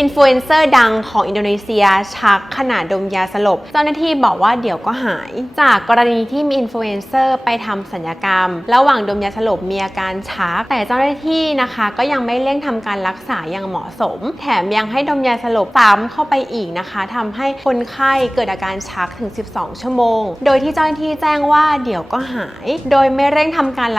อินฟลูเอนเซอร์ดังของอินโดนีเซีย ชักขณะดดมยาสลบ เจ้าหน้าที่บอกว่าเดี๋ยวก็หาย จากกรณีที่มีอินฟลูเอนเซอร์ไปทำสัญญกรรม ระหว่างดมยาสลบมีอาการชัก แต่เจ้าหน้าที่นะคะก็ยังไม่เร่งทำการรักษาอย่างเหมาะสม แถมยังให้ดมยาสลบซ้ำเข้าไปอีกนะคะทำให้คนไข้เกิดอาการชักถึง 12 ชั่วโมง โดยที่เจ้าหน้าที่แจ้งว่าเดี๋ยวก็หาย โดยไม่เร่งทำการ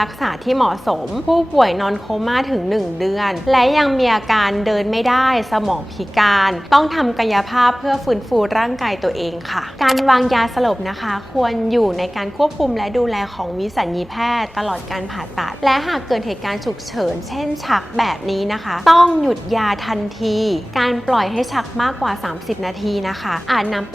รักษาที่เหมาะสม ผู้ป่วยนอนโคม่าถึง 1 เดือน และยังมีอาการเดินไม่ได้สมองพิการ ต้องทำกายภาพเพื่อฟื้นฟูร่างกายตัวเองค่ะ การวางยาสลบนะคะ ควรอยู่ในการควบคุมและดูแลของวิสัญญีแพทย์ ตลอดการผ่าตัด และหากเกิดเหตุการณ์ฉุกเฉิน เช่น ชักแบบนี้นะคะ ต้องหยุดยาทันที การปล่อยให้ชักมากกว่า 30 นาทีนะคะ อาจนำไป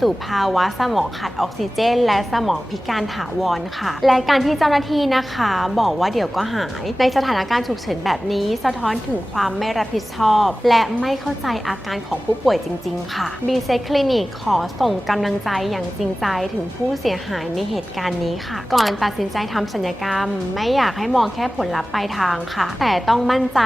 สู่ภาวะสมองขาดออกซิเจน และสมองพิการถาวรค่ะ และการที่เจ้าหน้าที่นะคะ บอกว่าเดี๋ยวก็หาย ในสถานการณ์ฉุกเฉินแบบนี้ สะท้อนถึงความไม่รับผิดชอบ และไม่เข้าใจอาการของผู้ป่วยจริง ๆ ค่ะ B.C Clinic ขอส่งกำลังใจอย่างจริงใจถึงผู้เสียหายในเหตุการณ์นี้ค่ะ ก่อนตัดสินใจทำสัญญกรรม ไม่อยากให้มองแค่ผลลัพธ์ปลายทางค่ะ แต่ต้องมั่นใจ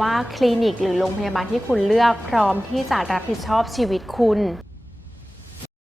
ว่าคลินิก หรือโรงพยาบาลที่คุณเลือกพร้อมที่จะรับผิดชอบชีวิตคุณ